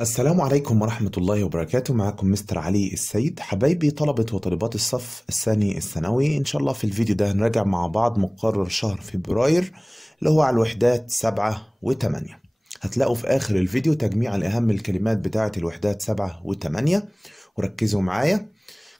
السلام عليكم ورحمة الله وبركاته. معكم مستر علي السيد حبايبي طلبة وطالبات الصف الثاني الثانوي. إن شاء الله في الفيديو ده هنراجع مع بعض مقرر شهر فبراير اللي هو على الوحدات سبعة وثمانية. هتلاقوا في آخر الفيديو تجميع الأهم الكلمات بتاعة الوحدات سبعة وثمانية. وركزوا معايا.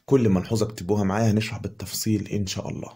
كل ملحوظة اكتبوها معايا هنشرح بالتفصيل إن شاء الله.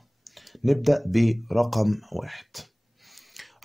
نبدأ برقم واحد.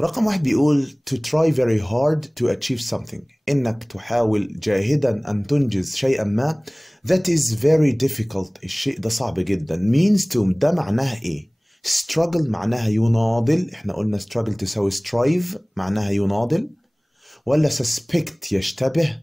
رقم واحد بيقول to try very hard to achieve something. إنك تحاول جاهدا أن تنجز شيئا ما. That is very difficult. الشيء ده صعب جدا. Means to ده معناها إيه؟ Struggle معناها يناضل. إحنا قلنا struggle تساوي strive معناها يناضل. ولا suspect يشتبه.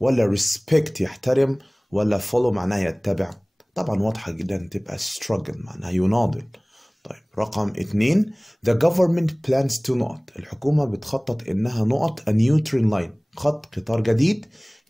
ولا respect يحترم. ولا follow معناها يتبع. طبعا واضحة جدا تبقى struggle معناها يناضل. طيب رقم اتنين the government plans to نقط الحكومة بتخطط إنها نقط a new train line خط قطار جديد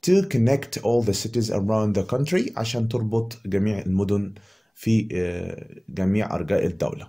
to connect all the cities around the country عشان تربط جميع المدن في آه، جميع أرجاء الدولة.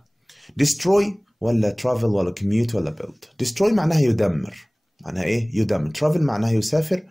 destroy ولا travel ولا commute ولا build. destroy معناها يدمر. معناها إيه؟ يدمر. travel معناها يسافر.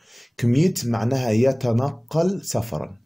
commute معناها يتنقل سفرا.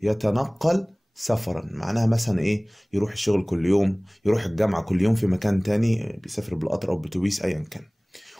يتنقل سفرا. معناها مثلا إيه؟ يروح الشغل كل يوم يروح الجامعة كل يوم في مكان تاني بيسافر بالقطر أو باتوبيس ايا كان.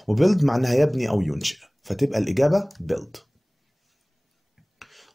وبيلد معناها يبني أو ينشئ. فتبقى الإجابة build.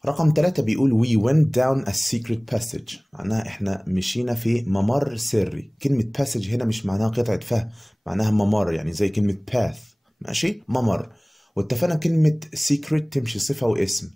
رقم ثلاثة بيقول we went down a secret passage. معناها إحنا مشينا في ممر سري. كلمة passage هنا مش معناها قطعة فهم معناها ممر يعني زي كلمة path. ماشي؟ ممر. واتفقنا كلمة secret تمشي صفة واسم.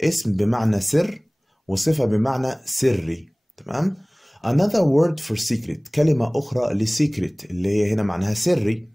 اسم بمعنى سر وصفة بمعنى سري تمام؟ Another word for secret كلمة أخرى ل secret اللي هي هنا معناها سري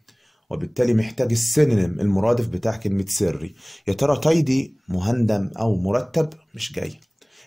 وبالتالي محتاج ال synonym المرادف بتاع كلمة سري. يا ترى tidy مهندم أو مرتب؟ مش جاي.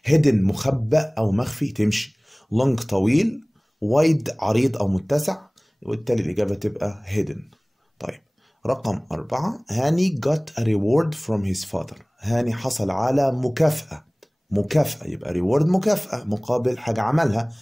hidden مخبأ أو مخفي تمشي. long طويل. wide عريض أو متسع. وبالتالي الإجابة تبقى هيدن طيب رقم أربعة. هاني got a reward from his father. هاني حصل على مكافأة. مكافأة يبقى ريورد مكافأة مقابل حاجة عملها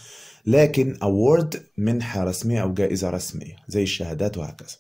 لكن award منحة رسمية أو جائزة رسمية زي الشهادات وهكذا.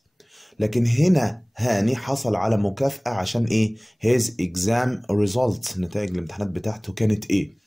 لكن هنا هاني حصل على مكافأة عشان إيه؟ his exam results نتائج الامتحانات بتاعته كانت إيه؟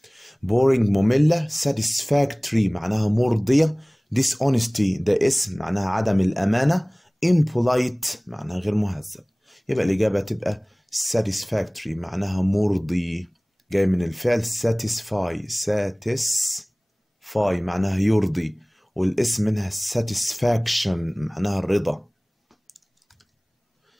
boring مملة satisfactory معناها مرضية dishonesty ده اسم معناها عدم الأمانة impolite معناها غير مهذب. يبقى الإجابة تبقى satisfactory معناها مرضي. جاي من الفعل satisfy. Satisfy معناها يرضي والاسم منها satisfaction معناها الرضا.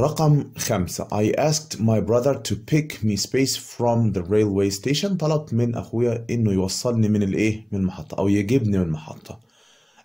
رقم خمسة. I asked my brother to pick me space from the railway station. طلبت من أخويا إنه يوصلني من الإيه؟ من المحطة أو يجيبني من المحطة.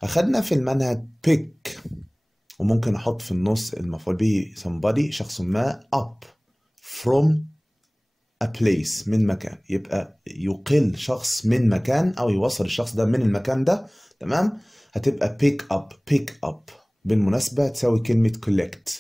أخدنا في المنهج pick وممكن أحط في النص المفعول به somebody شخص ما up. From a place من مكان. يبقى يقل شخص من مكان أو يوصل الشخص ده من المكان ده تمام؟ هتبقى pick up pick up. بالمناسبة تساوي كلمة collect.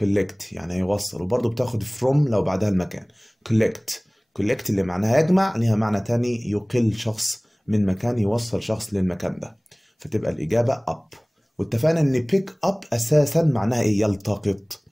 collect يعني هيوصل وبرضه بتاخد from لو بعدها المكان. collect. collect اللي معناها يجمع ليها معنى تاني يقل شخص من مكان يوصل شخص للمكان ده. فتبقى الإجابة up. واتفقنا إن pick up أساسا معناها إيه؟ يلتقط.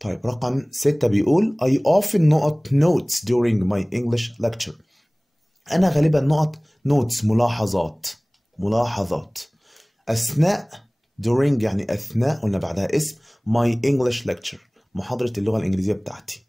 طيب رقم ستة بيقول I often نقط notes during my English lecture. أنا غالبا نقط notes ملاحظات ملاحظات. أثناء during يعني أثناء قلنا بعدها اسم my English lecture محاضرة اللغة الإنجليزية بتاعتي.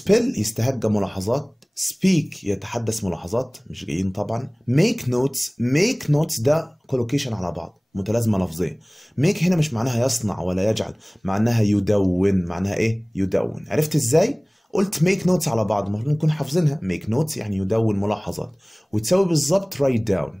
Spell يستهجى ملاحظات speak يتحدث ملاحظات مش جايين طبعا. Make notes make notes ده collocation على بعض. متلازمة لفظية. make هنا مش معناها يصنع ولا يجعل معناها يدون معناها إيه؟ يدون. عرفت إزاي؟ قلت make notes على بعض المفروض نكون حافظينها. make notes يعني يدون ملاحظات. وتساوي بالظبط write down.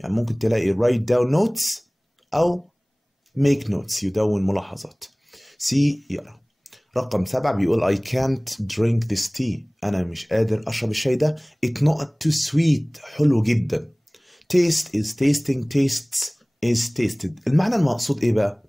يعني ممكن تلاقي write down notes أو make notes يدون ملاحظات. سي يلا. رقم سبعة بيقول I can't drink this tea. أنا مش قادر أشرب الشاي ده. It not too sweet. حلو جدا. Taste is tasting tastes. Is tasted. المعنى المقصود إيه بقى؟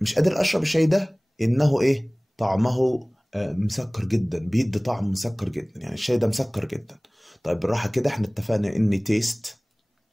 مش قادر أشرب الشاي ده إنه إيه؟ طعمه آه، مسكر جدا بيدي طعم مسكر جدا يعني الشاي ده مسكر جدا. طيب بالراحة كده إحنا اتفقنا إن taste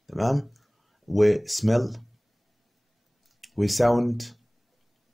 تمام؟ و smell و sound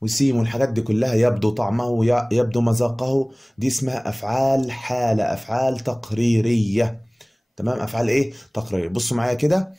و seem والحاجات دي كلها يبدو طعمه يبدو مذاقه. دي اسمها أفعال حالة أفعال تقريرية. تمام؟ أفعال إيه؟ تقريرية. بصوا معايا كده.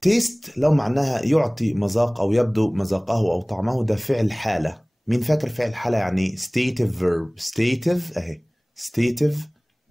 تيست لو معناها يعطي مذاق أو يبدو مذاقه أو طعمه ده فعل حالة. مين فاكر فعل حالة؟ يعني stative verb. stative أهي. stative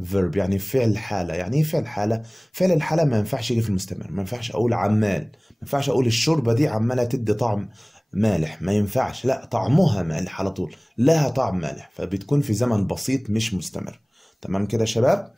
verb. يعني فعل حالة. يعني إيه فعل حالة؟ فعل الحالة ما ينفعش يجي في المستمر. ما ينفعش أقول عمال. ما ينفعش أقول الشوربة دي عمالة تدي طعم مالح. ما ينفعش. لا طعمها مالح على طول. لها طعم مالح. فبتكون في زمن بسيط مش مستمر. تمام كده يا شباب؟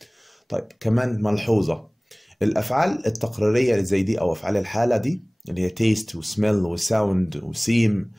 طيب كمان ملحوظة. الأفعال التقريرية اللي زي دي أو أفعال الحالة دي اللي هي taste و smell و sound و seem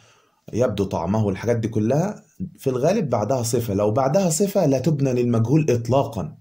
يبدو طعمه والحاجات دي كلها في الغالب بعدها صفة لو بعدها صفة لا تبنى للمجهول إطلاقا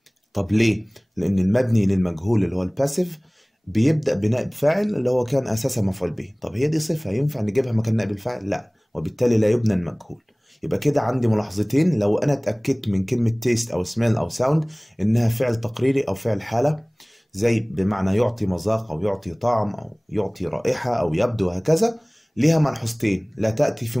طب ليه؟ لأن المبني للمجهول اللي هو ال passive بيبدأ بنائب فاعل اللي هو كان أساسا مفعول به طب هي دي صفة ينفع نجيبها مكان نائب الفاعل؟ لا وبالتالي لا يبنى المجهول يبقى كده عندي ملاحظتين لو أنا اتأكدت من كلمة taste أو smell أو sound إنها فعل تقريري أو فعل حالة زي بمعنى يعطي مذاق أو يعطي طعم أو يعطي رائحة أو يبدو هكذا ليها ملحوظتين لا تأتي في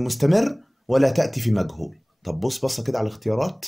مستمر ولا تأتي في مجهول. طب بص بصة كده على الاختيارات.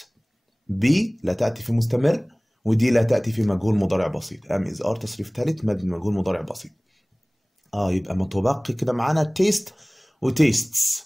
B لا تأتي في مستمر و D لا تأتي في مجهول مضارع بسيط. am is are تصريف ثالث مبني مجهول مضارع بسيط. آه يبقى متبقي كده معانا taste و tastes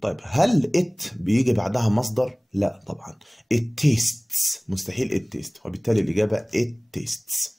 طيب هل it بيجي بعدها مصدر؟ لا طبعا. it tastes مستحيل it taste وبالتالي الإجابة it tastes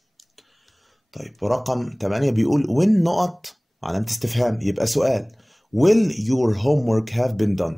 طيب رقم 8 بيقول when نقط علامة استفهام؟ يبقى سؤال will your homework have been done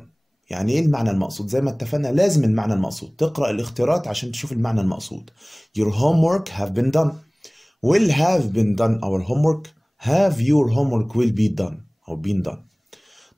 يعني إيه المعنى المقصود؟ زي ما اتفقنا لازم المعنى المقصود تقرأ الاختيارات عشان تشوف المعنى المقصود. Your homework have been done. Will have been done our homework. Have your homework will be done أو been done.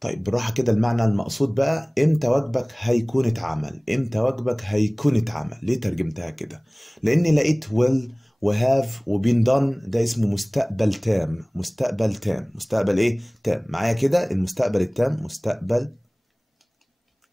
طيب بالراحة كده المعنى المقصود بقى إمتى واجبك هيكون اتعمل؟ إمتى واجبك هيكون اتعمل؟ ليه ترجمتها كده؟ لأني لقيت will وهاف وبين دان ده اسمه مستقبل تام. مستقبل تام. مستقبل إيه؟ تام. معايا كده؟ المستقبل التام. مستقبل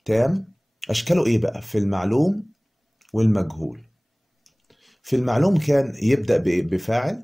تام. أشكاله إيه بقى؟ في المعلوم والمجهول. في المعلوم كان يبدأ بايه بفاعل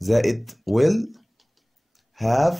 زائد will have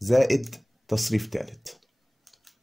زائد تصريف ثالث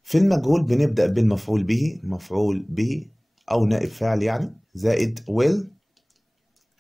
في المجهول بنبدأ بالمفعول به مفعول به أو نائب فاعل يعني. زائد will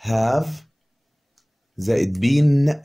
have زائد been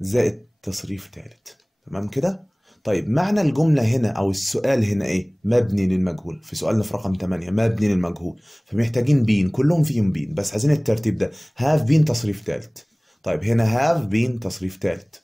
زائد تصريف ثالث تمام كده؟ طيب معنى الجملة هنا أو السؤال هنا إيه؟ مبني للمجهول. في سؤالنا في رقم 8 مبني للمجهول. فمحتاجين بين كلهم فيهم بين بس عايزين الترتيب ده. have been تصريف ثالث طيب هنا have been تصريف ثالث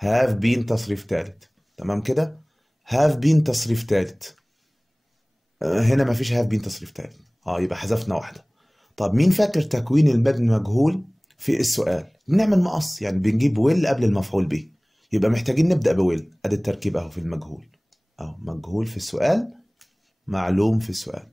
have been تصريف ثالث تمام كده؟ have been تصريف ثالث هنا مفيش have been تصريف ثالث آه يبقى حذفنا واحدة. طب مين فاكر تكوين المبني مجهول في السؤال؟ بنعمل مقص يعني بنجيب ويل قبل المفعول به. يبقى محتاجين نبدأ بويل أدي التركيب أهو في المجهول. أهو مجهول في السؤال معلوم في السؤال.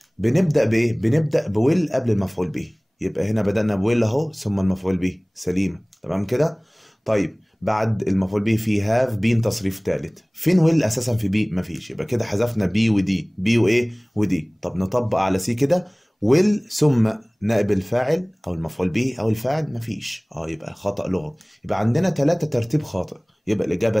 بنبدأ بايه بنبدأ ب will قبل المفعول به. يبقى هنا بدأنا ب will أهو ثم المفعول به. سليم تمام كده؟ طيب بعد المفعول به في have been تصريف ثالث. فين will أساسا في B مفيش يبقى كده حذفنا B و D B و A و D طب نطبق على C كده. will ثم نائب الفاعل أو المفعول به أو الفاعل مفيش آه يبقى خطأ لغوي يبقى عندنا ثلاثة ترتيب خاطئ. يبقى الإجابة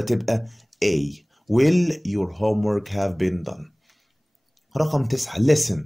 تبقى A. Will your homework have been done? رقم تسعة listen.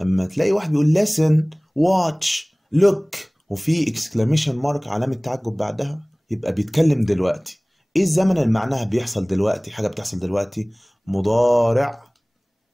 لما تلاقي واحد بيقول listen watch look. وفي exclamation mark علامة تعجب بعدها. يبقى بيتكلم دلوقتي. إيه الزمن اللي معناها بيحصل دلوقتي؟ حاجة بتحصل دلوقتي. مضارع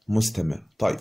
مستمر. طيب.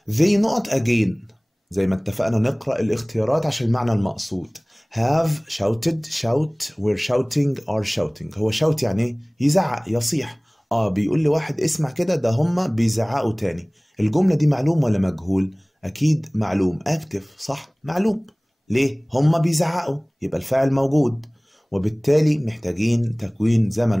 They not again. زي ما اتفقنا نقرأ الاختيارات عشان المعنى المقصود. Have shouted. Shout. Were shouting. Are shouting. هو shout يعني إيه؟ يزعق يصيح. آه بيقول لي واحد اسمع كده ده هما بيزعقوا تاني. الجملة دي معلوم ولا مجهول؟ أكيد معلوم. Active. صح؟ معلوم. ليه؟ هما بيزعقوا. يبقى الفاعل موجود. وبالتالي محتاجين تكوين زمن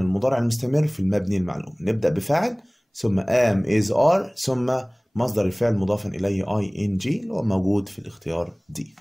المضارع المستمر في المبني المعلوم. نبدأ بفاعل ثم am is are ثم مصدر الفعل مضافا إليه ing اللي هو موجود في الاختيار دي.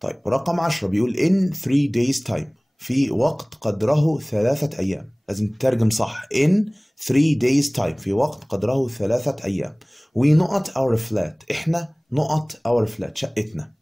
طيب رقم 10 بيقول in 3 days time في وقت قدره ثلاثة أيام. لازم تترجم صح. in 3 days time في وقت قدره ثلاثة أيام. we نقط our flat. إحنا نقط our flat شقتنا.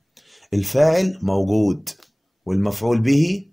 الفاعل موجود والمفعول به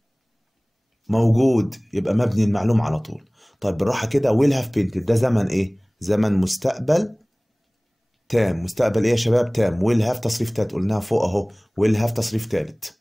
موجود يبقى مبني المعلوم على طول. طيب بالراحة كده will have painted. ده زمن إيه؟ زمن مستقبل تام. مستقبل إيه يا شباب؟ تام. will have تصريف تالت قلناها فوق أهو. will have تصريف تالت.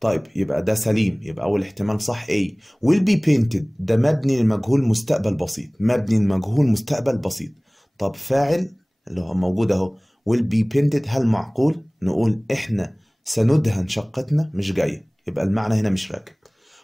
طيب يبقى ده سليم. يبقى أول احتمال صح A. will be painted. ده مبني لمجهول مستقبل بسيط. مبني لمجهول مستقبل بسيط. طب فاعل اللي هو موجود أهو. will be painted. هل معقول؟ نقول إحنا سندهن شقتنا مش جاية. يبقى المعنى هنا مش راكب.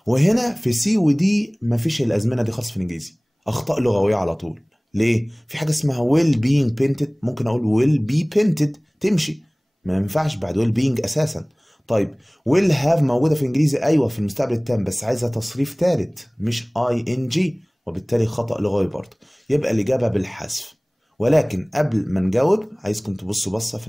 وهنا في سي ودي مفيش الأزمنة دي خالص في الإنجليزي. أخطاء لغوية على طول. ليه؟ في حاجة اسمها will being painted. ممكن أقول will be painted. تمشي. ما ينفعش بعد will being أساسا. طيب will have موجودة في الإنجليزي؟ أيوه في المستقبل التام بس عايزة تصريف ثالث مش اي ان جي وبالتالي خطأ لغوي برضه. يبقى الإجابة بالحذف. ولكن قبل ما نجاوب عايزكم تبصوا بصة في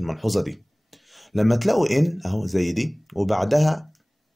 الملحوظة دي. لما تلاقوا ان أهو زي دي وبعدها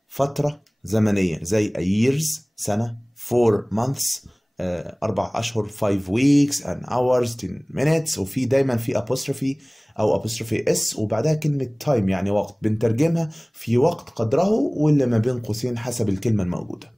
فترة زمنيه زي a years سنة 4 months آه، أربع أشهر 5 weeks and hours 10 minutes وفي دايما في apostrophe أو apostrophe s وبعدها كلمة time يعني وقت بنترجمها في وقت قدره واللي ما بين قوسين حسب الكلمة الموجودة.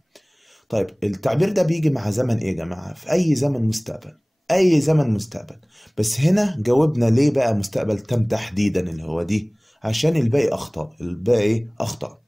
طيب التعبير ده بيجي مع زمن إيه يا جماعة؟ في أي زمن مستقبل أي زمن مستقبل. بس هنا جاوبنا ليه بقى مستقبل تم تحديدا اللي هو دي؟ عشان الباقي اخطاء الباقي اخطاء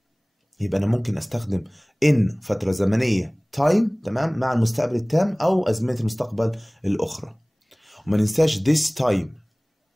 يبقى أنا ممكن أستخدم إن فترة زمنية تايم تمام مع المستقبل التام أو أزمنة المستقبل الأخرى. وما ننساش this time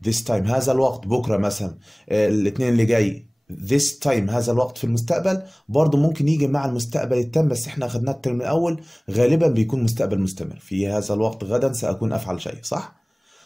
this time هذا الوقت بكرة مثلا الاثنين اللي جاي. this time هذا الوقت في المستقبل برضه ممكن يجي مع المستقبل التام بس إحنا أخدناه الترم الأول غالبا بيكون مستقبل مستمر. في هذا الوقت غدا سأكون أفعل شيء صح؟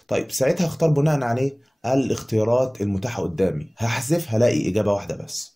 طيب ساعتها أختار بناء عليه الاختيارات المتاحة قدامي. هحذف هلاقي إجابة واحدة بس.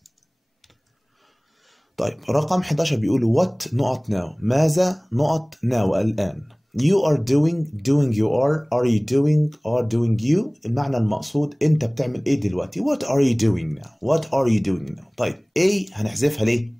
طيب رقم 11 بيقول what نقط now ماذا نقط now الآن؟ you are doing doing you are are you doing are doing you المعنى المقصود انت بتعمل إيه دلوقتي؟ what are you doing now what are you doing now طيب إيه هنحذفها ليه؟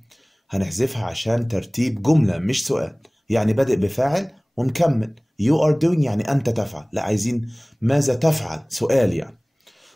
هنحذفها عشان ترتيب جملة مش سؤال. يعني بادئ بفاعل ومكمل you are doing يعني أنت تفعل. لا عايزين ماذا تفعل؟ سؤال يعني.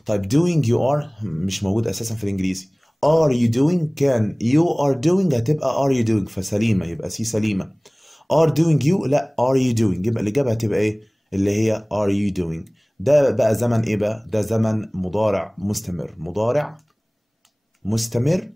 طيب doing you are مش موجود أساسا في الإنجليزي. Are you doing? كان you are doing هتبقى are you doing. فسليمة يبقى سي سليمة. are doing you لا are you doing. يبقى الإجابة هتبقى إيه؟ اللي هي are you doing. ده بقى زمن إيه بقى؟ ده زمن مضارع مستمر. مضارع مستمر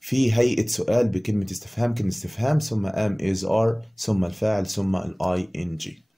في هيئة سؤال بكلمة استفهام. كلمة استفهام ثم am is are ثم الفاعل ثم ال ing.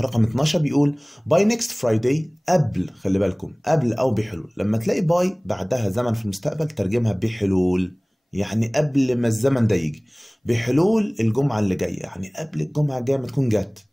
رقم 12 بيقول by next Friday قبل خلي بالكم قبل أو بحلول. لما تلاقي باي بعدها زمن في المستقبل ترجمها بحلول يعني قبل ما الزمن ده يجي. بحلول الجمعة اللي جاية يعني قبل الجمعة الجاية ما تكون جت.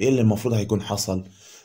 إيه اللي المفروض هيكون حصل؟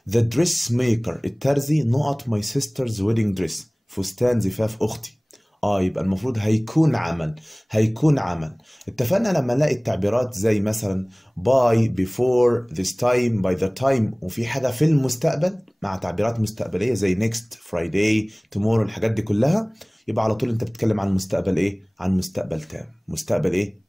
The dressmaker الترزي نقط my sister's wedding dress. فستان زفاف أختي. آه يبقى المفروض هيكون عمل هيكون عمل. اتفقنا لما نلاقي التعبيرات زي مثلا by before this time by the time وفي حاجة في المستقبل مع تعبيرات مستقبلية زي next Friday tomorrow الحاجات دي كلها يبقى على طول انت بتتكلم عن مستقبل إيه؟ عن مستقبل تام. مستقبل إيه؟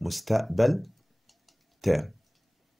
مستقبل تام.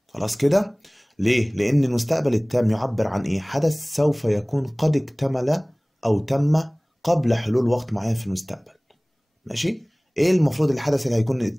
خلاص كده؟ ليه؟ لأن المستقبل التام يعبر عن إيه؟ حدث سوف يكون قد اكتمل أو تم قبل حلول وقت معين في المستقبل. ماشي؟ إيه المفروض الحدث اللي هيكون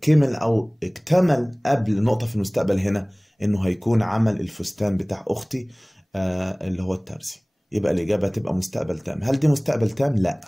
كمل أو اكتمل قبل نقطة في المستقبل هنا إنه هيكون عمل الفستان بتاع أختي آه اللي هو الترزي يبقى الإجابة تبقى مستقبل تام. هل دي مستقبل تام؟ لا.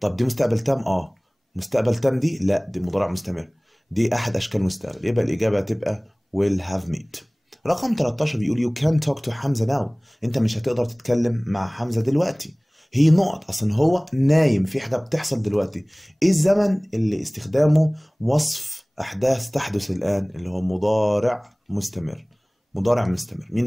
طب دي مستقبل تام؟ آه. مستقبل تام دي؟ لا. دي مضارع مستمر. دي أحد أشكال المستقبل. يبقى الإجابة تبقى will have met رقم 13 بيقول you can talk to حمزة now. أنت مش هتقدر تتكلم مع حمزة دلوقتي. هي نقط. أصلا هو نايم. في حاجة بتحصل دلوقتي. إيه الزمن اللي استخدامه وصف أحداث تحدث الآن؟ اللي هو مضارع مستمر. مضارع مستمر. مين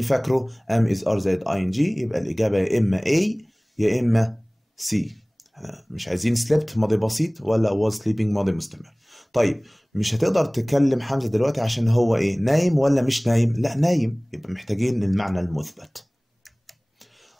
فاكره؟ am is are زائد ing يبقى الإجابة يا إما A يا إما C. مش عايزين slept ماضي بسيط ولا was sleeping ماضي مستمر. طيب مش هتقدر تكلم حمزة دلوقتي عشان هو إيه؟ نايم ولا مش نايم؟ لا نايم. يبقى محتاجين المعنى المثبت.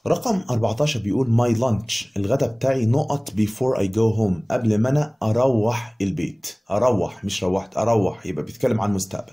رقم 14 بيقول my lunch الغدا بتاعي نقط before I go home قبل ما أنا أروح البيت. أروح مش روحت أروح يبقى بيتكلم عن المستقبل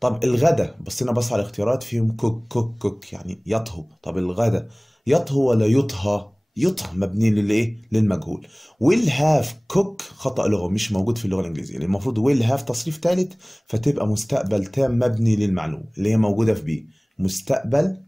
طب الغدا بصينا بص على الاختيارات فيهم cook cook cook يعني يطهو. طب الغدا يطهو ولا يطهى؟ يطهى مبني للإيه؟ للمجهول. will have cook خطأ لغوي مش موجود في اللغة الإنجليزية. يعني المفروض will have تصريف ثالث فتبقى مستقبل تام مبني للمعلوم اللي هي موجودة في B مستقبل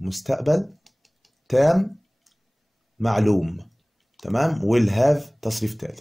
مستقبل تام معلوم تمام؟ will have تصريف ثالث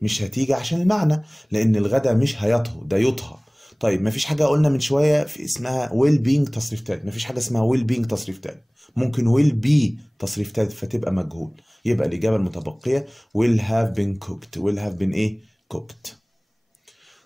مش هتيجي عشان المعنى لأن الغدا مش هيطهو ده يطهى. طيب مفيش حاجة قلنا من شوية في اسمها will being تصريف ثالث مفيش حاجة اسمها will being تصريف ثالث ممكن will be تصريف ثالث فتبقى مجهول. يبقى الإجابة المتبقية will have been cooked. will have been إيه؟ cooked.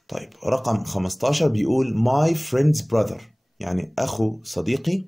طيب رقم 15 بيقول my friend's brother. يعني أخو صديقي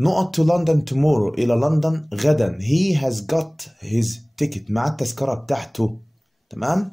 نقط to London tomorrow إلى لندن غدا. He has got his ticket. مع التذكرة بتاعته. تمام؟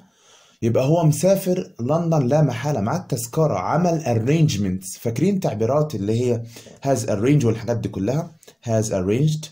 يبقى هو مسافر لندن لا محالة. مع التذكرة عمل arrangements. فاكرين تعبيرات اللي هي has arranged والحاجات دي كلها؟ has arranged.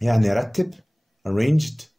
يعني رتب. arranged.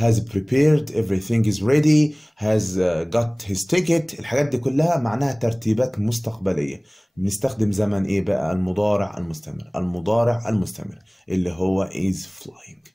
Has prepared everything is ready has uh, got his ticket. الحاجات دي كلها معناها ترتيبات مستقبلية. بنستخدم زمن إيه بقى؟ المضارع المستمر. المضارع المستمر اللي هو is flying.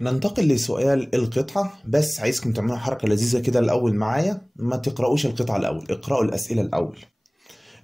ننتقل لسؤال القطعة. بس عايزكم تعملوا حركة لذيذة كده الأول معايا. ما تقرأوش القطعة الأول اقرأوا الأسئلة الأول.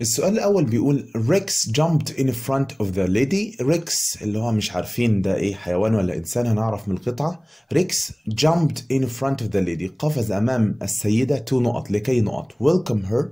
السؤال الأول بيقول ريكس jumped in front of the lady. ريكس اللي هو مش عارفين ده إيه حيوان ولا إنسان هنعرف من القطعة. ريكس jumped in front of the lady. قفز أمام السيدة to نقط. لكي نقط؟ Welcome her.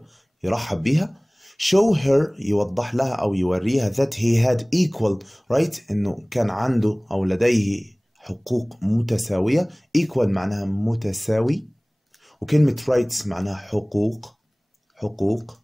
يرحب بيها. Show her. يوضح لها أو يوريها that he had equal right إنه كان عنده أو لديه حقوق متساوية. Equal معناها متساوي. وكلمة rights معناها حقوق حقوق.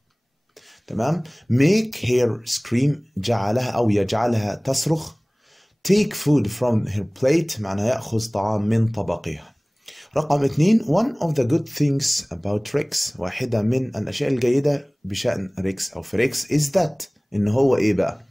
تمام؟ Make her scream جعلها أو يجعلها تصرخ. Take food from her plate معناها يأخذ طعام من طبقها. رقم اثنين one of the good things about Rex واحدة من الأشياء الجيدة بشأن ريكس أو في ريكس is that إن هو إيه بقى؟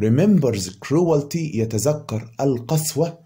Remembers cruelty يتذكر القسوة.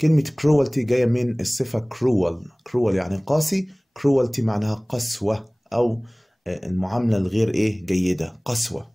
كلمة cruelty جاية من الصفة cruel. cruel يعني قاسي. cruelty معناها قسوة أو المعاملة الغير إيه جيدة قسوة.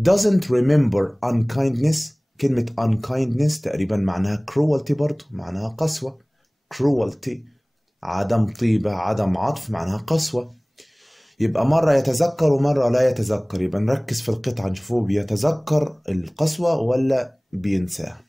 Doesn't remember unkindness كلمة unkindness تقريبا معناها cruelty برضو معناها قسوة. Cruelty عدم طيبة عدم عطف معناها قسوة. يبقى مرة يتذكر ومرة لا يتذكر. يبقى نركز في القطعة نشوفه بيتذكر القسوة ولا بينساها.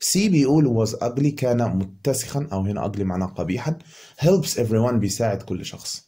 C بيقول was ugly كان متسخا أو هنا ugly معناه قبيحا. Helps everyone بيساعد كل شخص.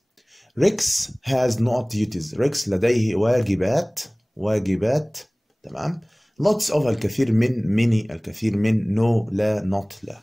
ريكس has نقط duties. ريكس لديه واجبات واجبات تمام؟ Lots of الكثير من many الكثير من no لا not لا.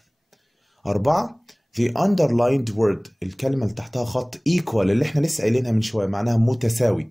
أربعة the underlined word الكلمة اللي تحتها خط equal اللي إحنا لسه قايلينها من شوية معناها متساوي.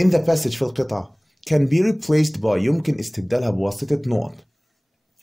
In the passage في القطعة can be replaced by يمكن استبدالها بواسطة نقط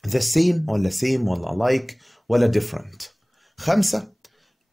the same ولا same ولا like ولا different. خمسة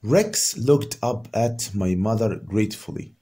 Rex looked up at my mother gratefully.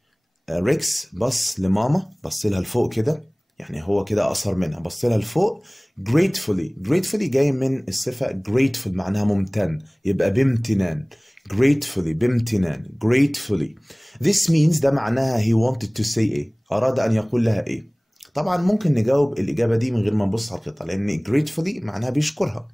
ريكس بص لماما بص لها لفوق كده. يعني هو كده قصر منها. بص لها لفوق. Gratefully. Gratefully جاي من الصفة grateful معناها ممتن. يبقى بامتنان. Gratefully. بامتنان. Gratefully. This means ده معناها he wanted to say إيه أراد أن يقول لها إيه طبعا ممكن نجاوب الإجابة دي من غير ما نبص على القطعة لأن gratefully معناها بيشكرها.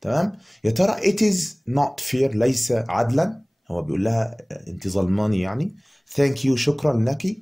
تمام؟ يا ترى it is not fair ليس عدلا؟ هو بيقول لها أنت ظلماني يعني. Thank you شكرا لك.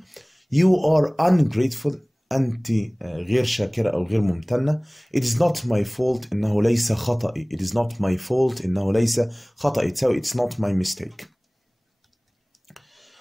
You are ungrateful. أنت غير شاكرة أو غير ممتنة. It is not my fault إنه ليس خطأي. It is not my fault إنه ليس خطأي. تساوي it's not my mistake.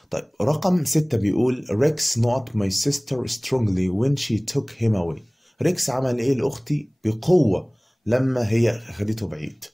طيب رقم ستة بيقول ريكس نقط my sister strongly when she took him away. ريكس عمل إيه لأختي؟ بقوة لما هي أخدته بعيد.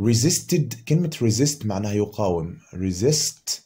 Resisted كلمة resist معناها يقاوم. resist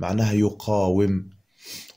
معناها يقاوم.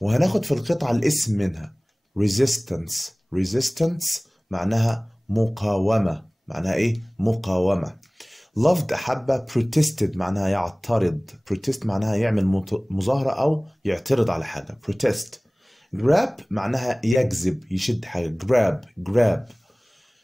وهناخد في القطعة الاسم منها. resistance. resistance معناها مقاومة. معناها إيه؟ مقاومة. loved أحب protested معناها يعترض. protest معناها يعمل مظاهرة أو يعترض على حاجة. protest. grab معناها يجذب يشد حاجة. grab grab.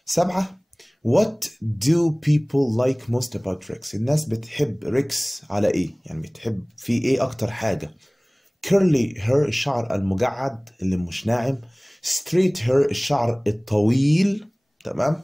سبعة What do people like most about Rex؟ الناس بتحب ريكس على إيه؟ يعني بتحب في إيه أكتر حاجة؟ curly hair الشعر المجعد اللي مش ناعم straight hair الشعر الطويل تمام؟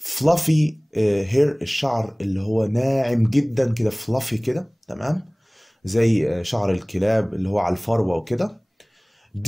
fluffy هير الشعر اللي هو ناعم جدا كده fluffy كده تمام زي آه، شعر الكلاب اللي هو على الفروة وكده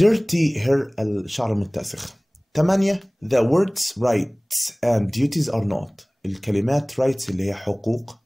dirty hair الشعر المتسخ تمانية the words rights and duties are not. الكلمات rights اللي هي حقوق.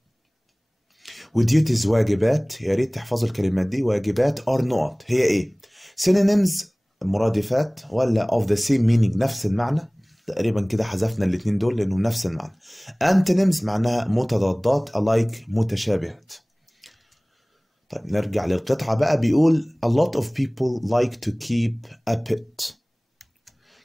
وديوتيز واجبات. يا ريت تحفظوا الكلمات دي. واجبات are not. هي إيه؟ Synonyms مرادفات ولا of the same meaning نفس المعنى. تقريبا كده حذفنا الاتنين دول لانهم نفس المعنى. Antonyms معناها متضادات alike متشابهات. طيب نرجع للقطعة بقى. بيقول a lot of people like to keep a pet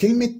كلمة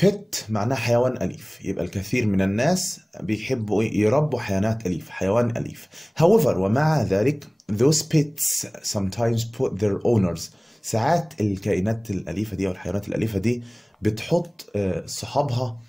pet معناها حيوان أليف. يبقى الكثير من الناس بيحبوا إيه؟ يربوا حيوانات أليف حيوان أليف. However ومع ذلك those pets sometimes put their owners. ساعات الكائنات الأليفة دي أو الحيوانات الأليفة دي بتحط آه، صحابها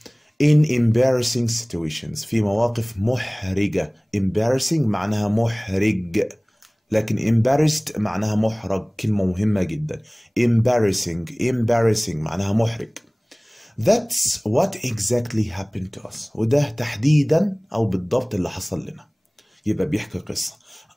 in embarrassing situations. في مواقف محرجة. Embarrassing معناها محرج. لكن embarrassed معناها محرج. كلمة مهمة جدا. Embarrassing. Embarrassing معناها محرج. That's what exactly happened to us. وده تحديدا أو بالضبط اللي حصل لنا. يبقى بيحكي قصة.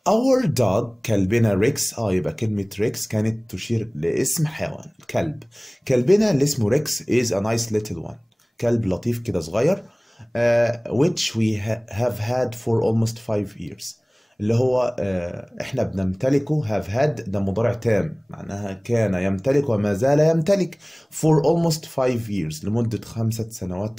Our dog كلبنا ريكس. آه يبقى كلمة ريكس كانت تشير لاسم حيوان كلب. كلبنا اللي اسمه ريكس is a nice little one. كلب لطيف كده صغير uh, which we ha- have had for almost five years. اللي هو uh, إحنا بنمتلكه have had ده مضارع تام معناها كان يمتلك وما زال يمتلك for almost five years لمدة خمسة سنوات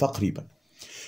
تقريبا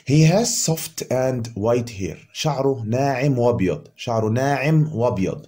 He has soft and white hair. شعره ناعم وأبيض. شعره ناعم وأبيض.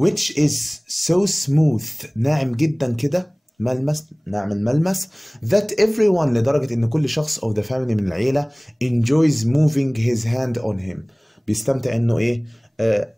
Which is so smooth. ناعم جدا كده. ملمس ناعم الملمس. That everyone لدرجة إن كل شخص of the family من العيلة enjoys moving his hand on him. بيستمتع إنه إيه؟ آه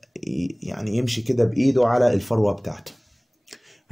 يعني يمشي كده بإيده على الفروة بتاعته.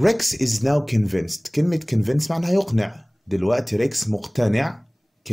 ريكس is now convinced. كلمة convinced معناها يقنع. دلوقتي ريكس مقتنع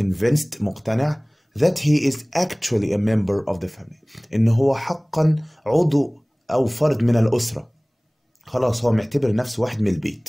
convinced مقتنع that he is actually a member of the family إن هو حقا عضو أو فرد من الأسرة خلاص هو معتبر نفسه واحد من البيت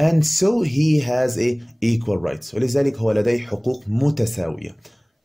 and so he has a equal rights ولذلك هو لديه حقوق متساوية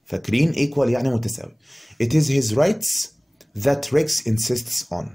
فاكرين equal يعني متساوي it is his rights that Rex insists on.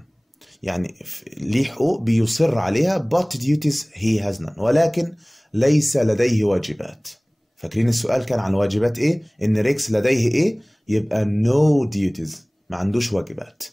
يعني ليه حقوق بيصر عليها but duties he has none. ولكن ليس لديه واجبات. فاكرين السؤال كان عن واجبات إيه؟ إن ريكس لديه إيه؟ يبقى no duties. ما عندوش واجبات.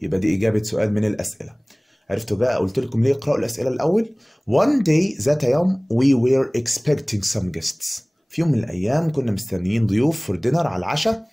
يبقى دي إجابة سؤال من الأسئلة. عرفتوا بقى قلت لكم ليه اقرأوا الأسئلة الأول؟ One day ذات يوم we were expecting some guests. في يوم من الأيام كنا مستنيين ضيوف for dinner على العشاء.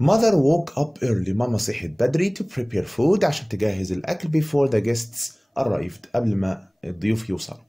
Mother woke up early ماما صحت بدري to prepare food عشان تجهز الاكل before the guests arrived قبل ما الضيوف يوصلوا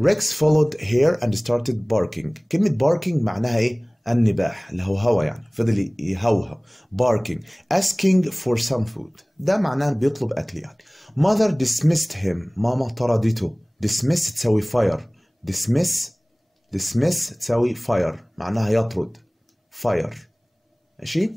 Rex followed her and started barking كلمة barking معناها إيه؟ النباح الهوهوة يعني فضل يهوهو barking asking for some food ده معناه بيطلب أكل يعني mother dismissed him ماما طردته dismiss تساوي fire dismiss dismiss تساوي fire معناها يطرد fire ماشي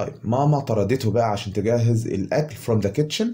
طيب ماما طردته بقى عشان تجهز الأكل from the kitchen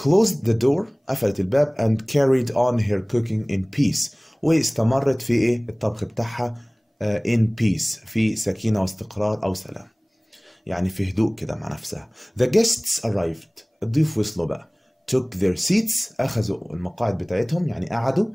closed the door قفلت الباب and carried on her cooking in peace. واستمرت في إيه؟ الطبخ بتاعها آه، in peace في سكينة واستقرار أو سلام. يعني في هدوء كده مع نفسها. The guests arrived. الضيوف وصلوا بقى. Took their seats أخذوا المقاعد بتاعتهم يعني قعدوا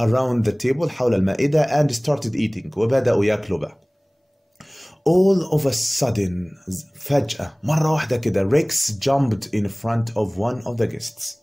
around the table حول المائدة and started eating. وبدأوا ياكلوا بقى. All of a sudden فجأة مرة واحدة كده ريكس jumped in front of one of the guests.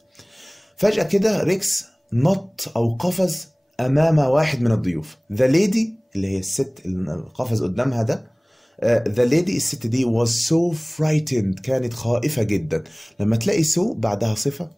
فجأة كده ريكس نط أو قفز أمام واحد من الضيوف. The lady اللي هي الست اللي القفز قدامها ده آه، the lady الست دي was so frightened كانت خائفة جدا. لما تلاقي so بعدها صفة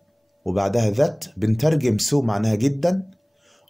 وبعدها that بنترجم so معناها جدا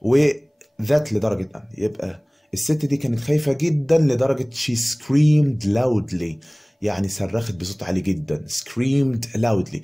و that لدرجة أن يبقى الست دي كانت خايفة جدا لدرجة she screamed loudly. يعني صرخت بصوت عالي جدا. Screamed loudly.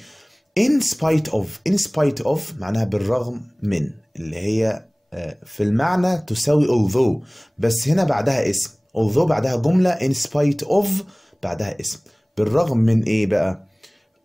In spite of in spite of معناها بالرغم من اللي هي آه، في المعنى تساوي although. بس هنا بعدها اسم. Although بعدها جملة. In spite of بعدها اسم. بالرغم من إيه بقى؟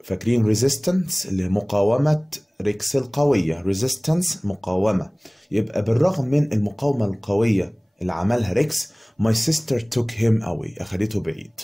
فاكرين resistance اللي هي مقاومة ريكس القوية. Resistance مقاومة. يبقى بالرغم من المقاومة القوية اللي عملها ريكس my sister took him away أخدته بعيد.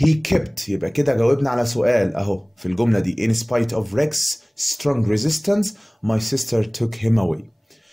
He kept يبقى كده جاوبنا على سؤال أهو في الجملة دي. In spite of Rex's strong resistance my sister took him away.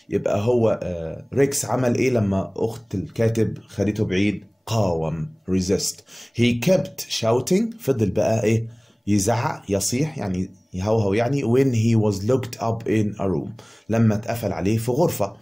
يبقى هو آه، ريكس عمل إيه لما أخت الكاتب خدته بعيد؟ قاوم resist. He kept shouting فضل بقى إيه؟ يزعق يصيح يعني يهوهو يعني when he was locked up in a room. لما اتقفل عليه في غرفة.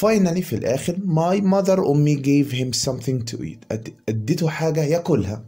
Finally في الآخر my mother أمي gave him something to eat. أد- أديته حاجة يأكلها.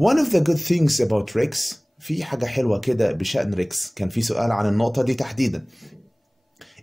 One of the good things about Rex في حاجة حلوة كده بشأن ريكس كان في سؤال عن النقطة دي تحديدا.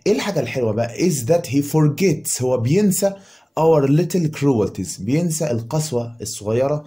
إيه الحاجة الحلوة بقى؟ Is that he forgets هو بينسى our little cruelties. بينسى القسوة الصغيرة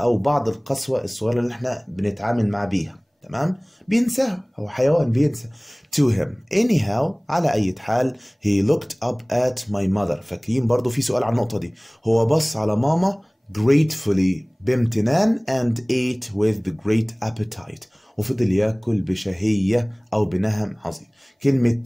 أو بعض القسوة الصغيرة اللي إحنا بنتعامل مع بيها. تمام؟ بينساها. هو حيوان بينسى. To him. Anyhow على أي حال he looked up at my mother. فاكرين برضو في سؤال عن النقطة دي. هو بص على ماما gratefully بامتنان and ate with the great appetite. وفضل ياكل بشهية أو بنهم عظيم. كلمة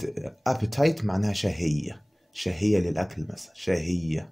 appetite معناها شهية. شهية للأكل مثلا. شهية.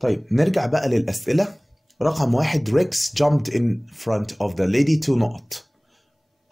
طيب نرجع بقى للأسئلة. رقم واحد ريكس jumped in front of the lady to نقط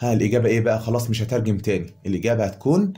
ها الإجابة إيه بقى؟ خلاص مش هترجم تاني. الإجابة هتكون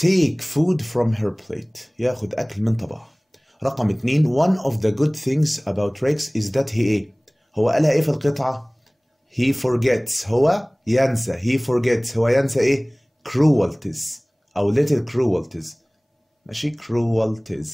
take food from her plate. ياخد أكل من طبقها رقم اتنين one of the good things about Rex is that he إيه هو قالها إيه في القطعة؟ He forgets. هو ينسى. He forgets. هو ينسى إيه؟ cruelties. أو little cruelties. ماشي؟ cruelties.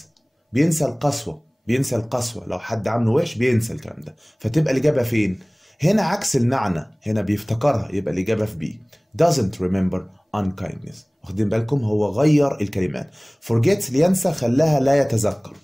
بينسى القسوة. بينسى القسوة. لو حد عامله وحش بينسى الكلام ده. فتبقى الإجابة فين؟ هنا عكس المعنى هنا بيفتكرها يبقى الإجابة في B doesn't remember unkindness. واخدين بالكم؟ هو غير الكلمات. Forgets لينسى خلاها لا يتذكر.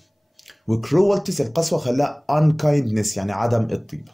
وcruelties القسوة خلاها unkindness يعني عدم الطيبة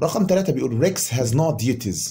رقم ثلاثة بيقول ريكس has not duties.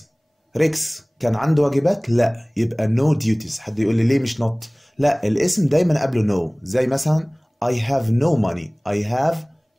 ريكس كان عنده واجبات؟ لا. يبقى no duties. حد يقول لي ليه مش not لا. الاسم دايما قبله no. زي مثلا I have no money. I have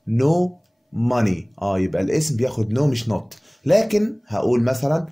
no money. آه يبقى الاسم بياخد no مش not. لكن هقول مثلا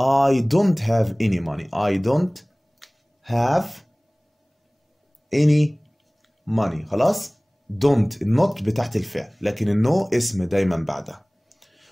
I don't have any money. I don't have any money. خلاص؟ don't. النوت بتاعت الفعل. لكن النو اسم دايما بعدها.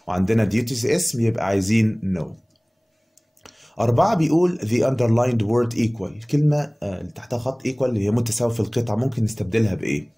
وعندنا duties اسم يبقى عايزين no. أربعة بيقول the underlined word equal. الكلمة آه، اللي تحتها خط equal اللي هي متساوي في القطعة. ممكن نستبدلها بإيه؟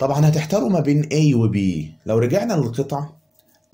طبعا هتحتاروا ما بين A و B. لو رجعنا للقطعة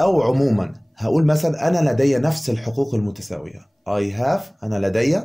أو عموما هقول مثلا أنا لدي نفس الحقوق المتساوية. I have أنا لدي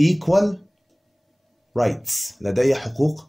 equal rights. لدي حقوق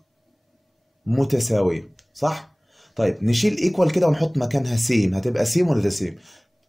متساوية. صح؟ طيب نشيل equal كده ونحط مكانها same. هتبقى same ولا the same؟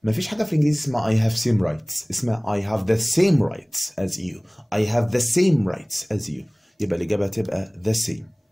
مفيش حاجة في الإنجليزي اسمها I have same rights. اسمها I have the same rights as you. I have the same rights as you. يبقى الإجابة هتبقى the same.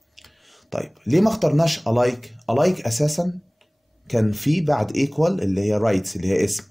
طيب ليه ما اخترناش alike alike أساسا كان في بعد equal اللي هي rights اللي هي اسم.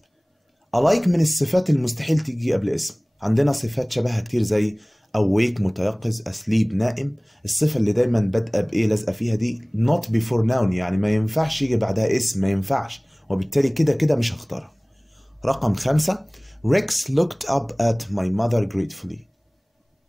alike من الصفات المستحيل تيجي قبل اسم. عندنا صفات شبهها كتير زي awake متيقظ asleep نائم. الصفة اللي دايما بادئة بإيه لازقة فيها دي not before noun يعني ما ينفعش يجي بعدها اسم ما ينفعش. وبالتالي كده كده مش هختارها. رقم خمسة Rex looked up at my mother gratefully.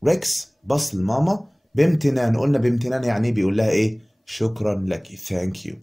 ريكس بص لماما بامتنان قلنا بامتنان يعني إيه؟ بيقول لها إيه؟ شكرا لك thank you.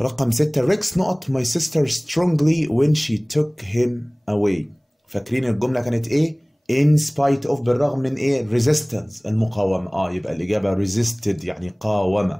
رقم ستة ريكس نقط my sister strongly when she took him away. فاكرين الجملة كانت إيه؟ In spite of بالرغم من إيه؟ resistance المقاومة. آه يبقى الإجابة resisted يعني قاوم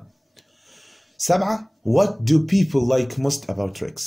سبعة what do people like most about Rex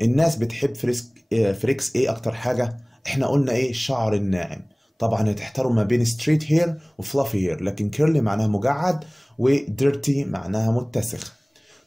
الناس بتحب في ريكس آه، في ريكس إيه أكتر حاجة؟ إحنا قلنا إيه؟ الشعر الناعم. طبعا هتحتاروا ما بين straight hair و fluffy hair لكن curly معناها مجعد و dirty معناها متسخ.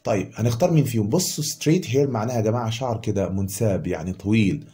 طيب هنختار مين فيهم؟ بصوا straight hair معناها يا جماعة شعر كده منساب يعني طويل.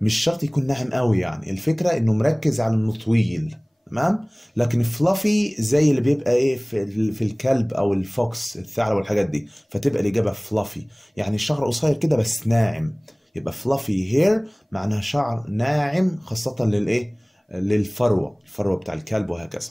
مش شرط يكون ناعم قوي يعني. الفكرة إنه مركز على إنه طويل تمام؟ لكن fluffy زي اللي بيبقى إيه في, في الكلب أو ال fox الثعلب والحاجات دي فتبقى الإجابة fluffy يعني الشعر قصير كده بس ناعم. يبقى فلافي هير معناها شعر ناعم خاصة للإيه؟ للفروة الفروة بتاع الكلب وهكذا.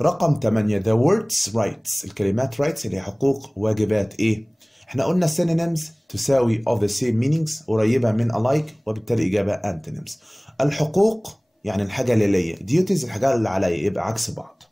رقم 8 the words rights الكلمات rights اللي هي حقوق واجبات إيه؟ إحنا قلنا synonyms تساوي of the same meanings قريبة من alike وبالتالي إجابة antonyms. الحقوق يعني الحاجة اللي ليا. duties الحاجة اللي عليا. يبقى عكس بعض.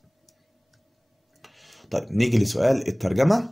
طيب نيجي لسؤال الترجمة.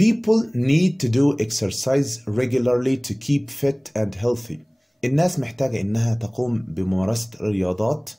People need to do exercise regularly to keep fit and healthy. الناس محتاجة إنها تقوم بممارسة الرياضات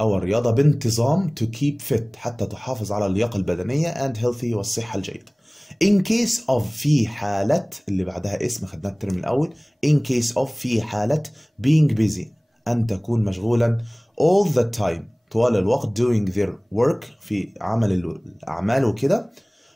أو الرياضة بانتظام to keep fit حتى تحافظ على اللياقة البدنية and healthy والصحة الجيدة. In case of في حالة اللي بعدها اسم خدناه الترم الأول. In case of في حالة being busy أن تكون مشغولا all the time طوال الوقت doing their work في عمل الأعمال وكده.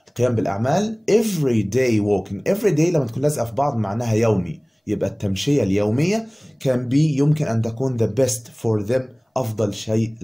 القيام بالأعمال every day walking. Every day لما تكون لازقة في بعض معناها يومي. يبقى التمشية اليومية can be يمكن أن تكون the best for them أفضل شيء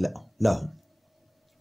لهم.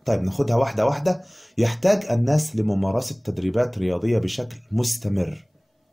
طيب ناخدها واحدة واحدة. يحتاج الناس لممارسة تدريبات رياضية بشكل مستمر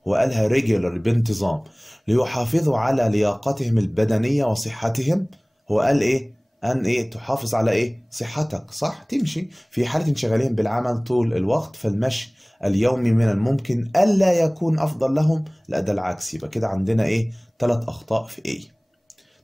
وقالها regular بانتظام ليحافظوا على لياقتهم البدنية وصحتهم. هو قال إيه؟ أن إيه تحافظ على إيه؟ صحتك صح؟ تمشي. في حالة انشغالهم بالعمل طول الوقت فالمشي اليومي من الممكن ألا يكون أفضل لهم. لا ده العكس. يبقى كده عندنا إيه؟ ثلاث أخطاء في إيه؟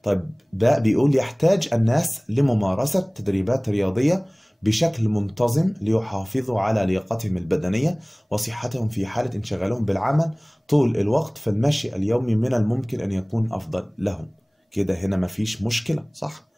طيب ده بيقول يحتاج الناس لممارسة تدريبات رياضية بشكل منتظم ليحافظوا على لياقتهم البدنية وصحتهم في حالة انشغالهم بالعمل طول الوقت. فالمشي اليومي من الممكن أن يكون أفضل لهم. كده هنا مفيش مشكلة صح؟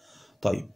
طيب.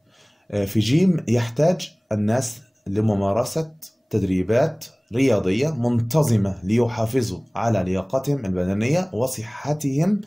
في جيم يحتاج الناس لممارسة تدريبات رياضية منتظمة ليحافظوا على لياقتهم البدنية وصحتهم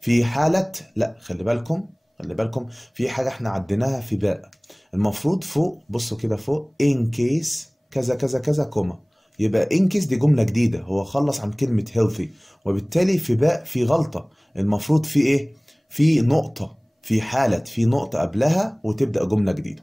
في حالة لا خلي بالكم خلي بالكم في حاجة إحنا عديناها في باء. المفروض فوق بصوا كده فوق in case كذا كذا كذا comma. يبقى in case دي جملة جديدة هو خلص عن كلمة healthy وبالتالي في باء في غلطة. المفروض في إيه؟ في نقطة. في حالة في نقطة قبلها وتبدأ جملة جديدة.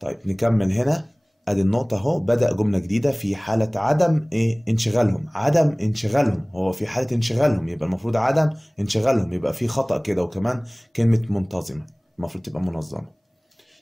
طيب نكمل هنا. أدي النقطة أهو. بدأ جملة جديدة في حالة عدم إيه انشغالهم. عدم انشغالهم. هو في حالة انشغالهم. يبقى المفروض عدم انشغالهم. يبقى في خطأ كده وكمان كلمة منتظمة. المفروض تبقى منظمة.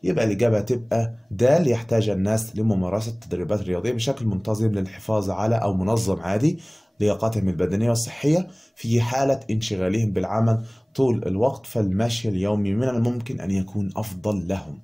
يبقى الإجابة تبقى د يحتاج الناس لممارسة تدريبات رياضية بشكل منتظم للحفاظ على أو منظم عادي. لياقتهم البدنية والصحية في حالة انشغالهم بالعمل طول الوقت فالمشي اليومي من الممكن أن يكون أفضل لهم.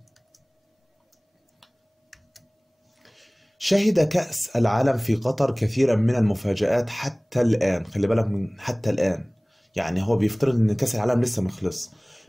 شهد كأس العالم في قطر كثيرا من المفاجآت حتى الآن. خلي بالك من حتى الآن. يعني هو بيفترض إن كأس العالم لسه ما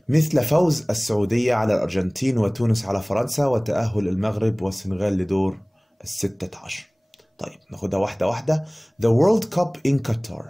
مثل فوز السعودية على الأرجنتين وتونس على فرنسا وتأهل المغرب والسنغال لدور الستة عشر. طيب ناخدها واحدة واحدة. The World Cup in Qatar.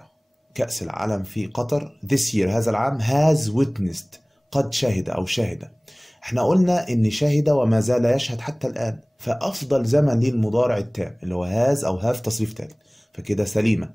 كأس العالم في قطر this year هذا العام has witnessed قد شهد أو شهد. إحنا قلنا إن شهد وما زال يشهد حتى الآن فأفضل زمن للمضارع التام اللي هو has أو have تصريف تام. فكده سليمة.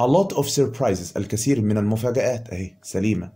A lot of surprises الكثير من المفاجآت. أهي سليمة.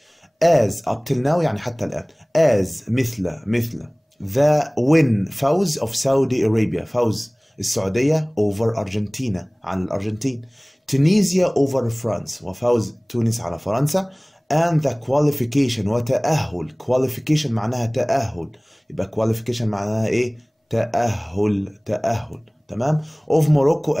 As up till now يعني حتى الآن. As مثل مثل. The win فوز of Saudi Arabia فوز السعودية over أرجنتينا عن الأرجنتين. تونيزيا over France وفوز تونس على فرنسا. And the qualification. وتأهل. Qualification معناها تأهل. يبقى qualification معناها إيه؟ تأهل. تأهل. تمام؟ Of Morocco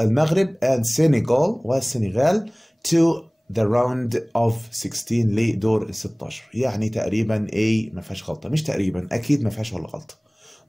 المغرب and Senegal. والسنغال to the round of 16 لدور ال 16 يعني تقريبا A ما فيهاش غلطة. مش تقريبا. أكيد ما فيهاش ولا غلطة.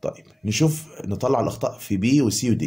طيب نشوف نطلع الأخطاء في B و C و D.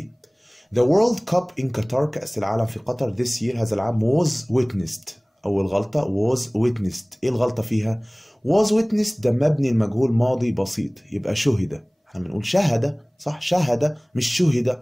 The World Cup in Qatar كأس العالم في قطر this year هذا العام was witnessed. أول غلطة was witnessed. إيه الغلطة فيها؟ was witnessed ده مبني المجهول ماضي بسيط. يبقى شهد. إحنا بنقول شهد صح؟ شهد مش شهد.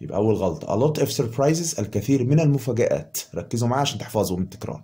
يبقى أول غلطة. A lot of surprises الكثير من المفاجآت. ركزوا معايا عشان تحفظوا من التكرار.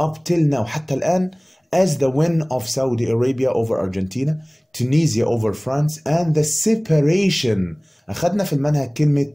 Up till now حتى الآن as the win of Saudi Arabia over Argentina Tunisia over France and the separation أخدنا في المنهج كلمة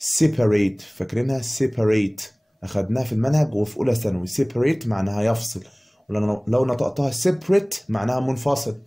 separate فاكرينها separate أخدناها في المنهج وفي أولى ثانوي separate معناها يفصل ولو لو نطقتها separate معناها منفصل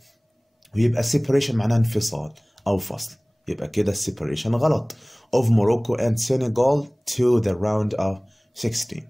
ويبقى separation معناها انفصال أو فصل يبقى كده separation غلط of Morocco and Senegal to the round of 16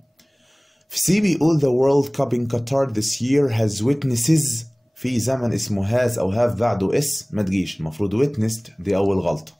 في سي بيقول the World Cup in Qatar this year has witnesses في زمن اسمه has أو have بعده اس ما تجيش المفروض witnessed دي أول غلطة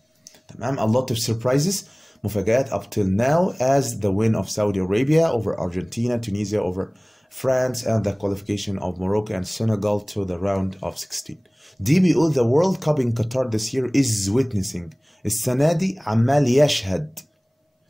تمام a lot of surprises مفاجآت up till now as the win of Saudi Arabia over Argentina, Tunisia over France and the qualification of Morocco and Senegal to the round of 16 دي بيقول the World Cup in Qatar this year is witnessing السنة دي عمال يشهد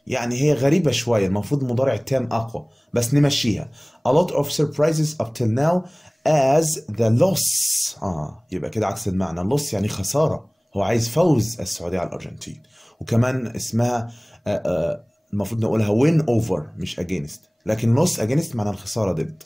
يعني هي غريبة شوية المفروض مضارع تام أقوى بس نمشيها a lot of surprises up till now as the loss. آه يبقى كده عكس المعنى. loss يعني خسارة. هو عايز فوز السعودية على الأرجنتين. وكمان اسمها آه آه المفروض نقولها win over مش against. لكن loss against معنى الخسارة ضد.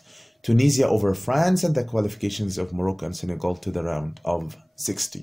Tunisia over France and the qualifications of Morocco and Senegal to the round of 16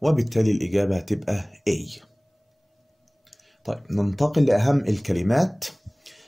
وبالتالي الإجابة هتبقى A. طيب ننتقل لأهم الكلمات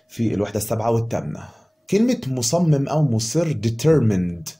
في الوحدة السابعة والثامنة. كلمة مصمم أو مصر determined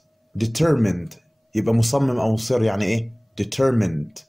determined يبقى مصمم أو مصر يعني إيه determined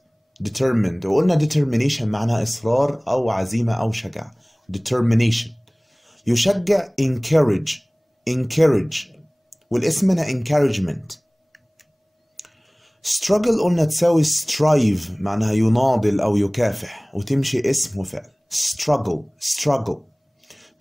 determined وقلنا determination معناها إصرار أو عزيمة أو شجاعة determination يشجع encourage encourage والاسم هنا encouragement struggle قلنا تساوي strive معناها يناضل أو يكافح وتمشي اسم وفعل struggle struggle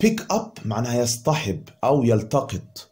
pick up معناها يصطحب أو يلتقط.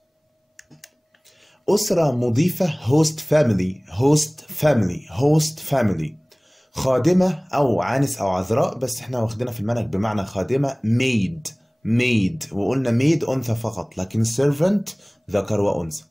أسرة مضيفة host family host family host family. خادمة أو عانس أو عذراء بس إحنا واخدينها في المنهج بمعنى خادمة maid maid. وقلنا maid أنثى فقط لكن servant ذكر وأنثى.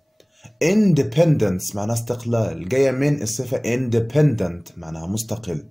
independence معناها استقلال جاية من الصفة independent معناها مستقل.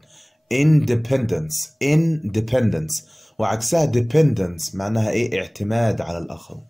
Independence. Independence. وعكسها dependence معناها إيه؟ اعتماد على الآخرون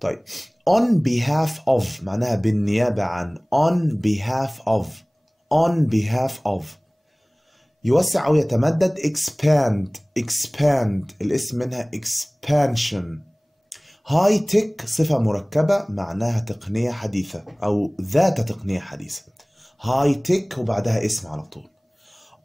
طيب. On behalf of معناها بالنيابة عن. On behalf of. On behalf of. يوسع أو يتمدد. Expand. Expand. الاسم منها expansion. هاي تك صفة مركبة معناها تقنية حديثة أو ذات تقنية حديثة. هاي تك وبعدها اسم على طول.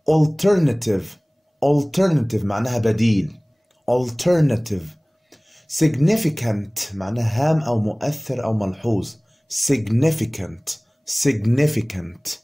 Alternative alternative معناها بديل alternative significant معناها هام أو مؤثر أو ملحوظ significant significant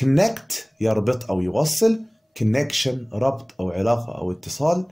connect يربط أو يوصل connection ربط أو علاقة أو اتصال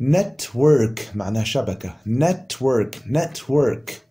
network معناها شبكة network network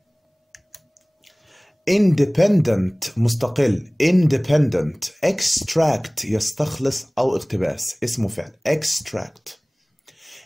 independent مستقل independent extract يستخلص أو اقتباس اسمه فعل extract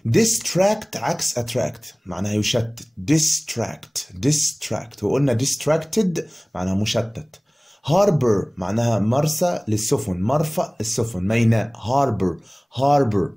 distract عكس attract معناها يشتت distract distract وقلنا distracted معناها مشتت harbor معناها مرسى للسفن مرفأ السفن ميناء harbor harbor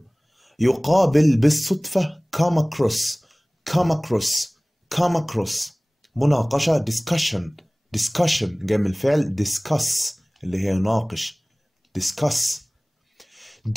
يقابل بالصدفة come across come across come across مناقشة discussion discussion جاي من الفعل discuss اللي هي يناقش discuss.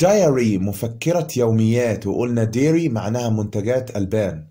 diary مفكرة يوميات وقلنا dairy معناها منتجات ألبان.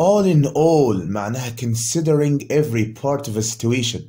all in all معناها considering every part of a situation.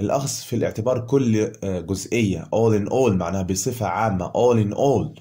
الأخذ في الاعتبار كل جزئية. all in all معناها بصفة عامة. all in all.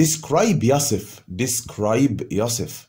describe يصف. describe يصف.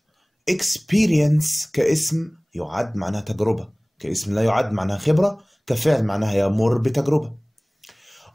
experience كاسم يعد معناها تجربة. كاسم لا يعد معناها خبرة كفعل معناها يمر بتجربة.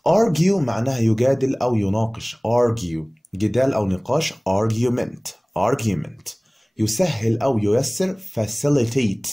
Argue معناها يجادل أو يناقش. Argue جدال أو نقاش. Argument argument. يسهل أو ييسر. Facilitate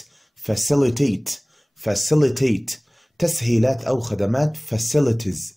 facilitate facilitate. تسهيلات أو خدمات. Facilities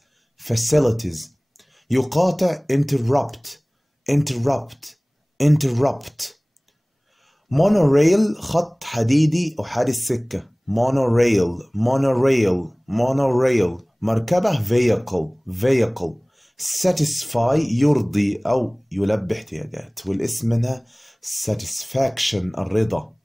facilities. يقاطع interrupt interrupt interrupt. Monorail خط حديدي أحاد السكة monorail monorail monorail مركبة vehicle vehicle satisfy يرضي أو يلبي احتياجات والاسم منها satisfaction الرضا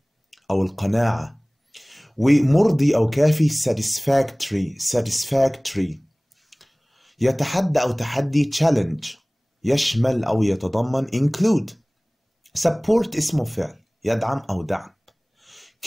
أو القناعة ومرضي أو كافي satisfactory satisfactory يتحدى أو تحدي challenge يشمل أو يتضمن include support اسمه فعل يدعم أو دعم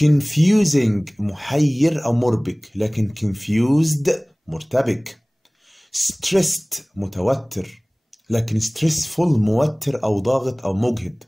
confusing محير أو مربك لكن confused مرتبك. stressed متوتر لكن stressful موتر أو ضاغط أو مجهد.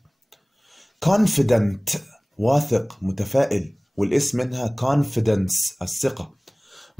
confident واثق متفائل والاسم منها confidence الثقة.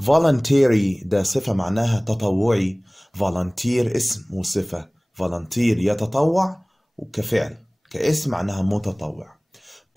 voluntary ده صفة معناها تطوعي. volunteer اسم وصفة. volunteer يتطوع وكفعل. كاسم معناها متطوع.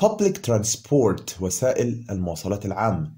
Public transport وسائل المواصلات العامة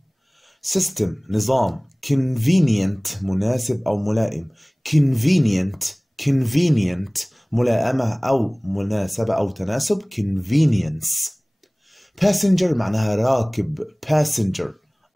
system نظام convenient مناسب أو ملائم convenient convenient ملائمة أو مناسبة أو تناسب convenience passenger معناها راكب passenger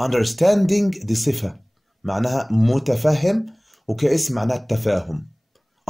understanding دي صفة معناها متفهم وكاسم معناها التفاهم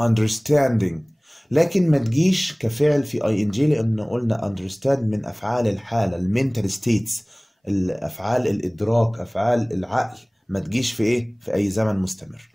understanding لكن ما تجيش كفعل في ing لأن قلنا understand من أفعال الحالة ال mental states الافعال الإدراك أفعال العقل. ما تجيش في إيه؟ في أي زمن مستمر.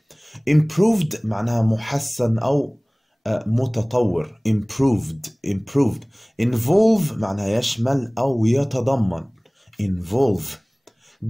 improved معناها محسن أو متطور. improved improved. involve معناها يشمل أو يتضمن. involve.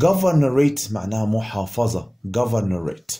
governorate معناها محافظة. governorate.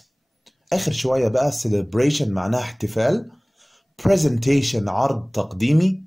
آخر شوية بقى celebration معناها احتفال. Presentation عرض تقديمي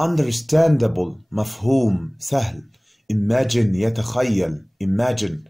understandable مفهوم سهل imagine يتخيل imagine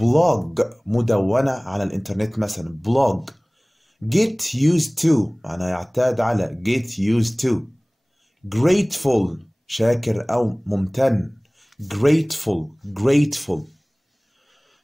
blog مدونة على الإنترنت مثلا blog get used to معناها يعتاد على get used to grateful شاكر أو ممتن grateful grateful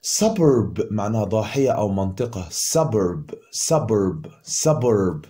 suburb معناها ضاحية أو منطقة suburb suburb suburb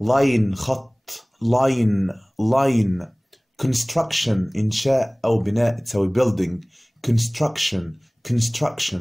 line خط line line construction إنشاء أو بناء تساوي building construction construction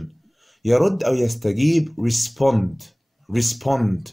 يرد أو يستجيب respond respond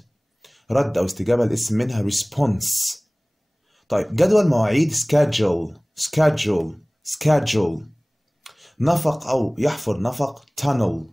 رد أو استجابة الاسم منها response طيب جدول مواعيد schedule schedule schedule نفق أو يحفر نفق tunnel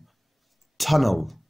tunnel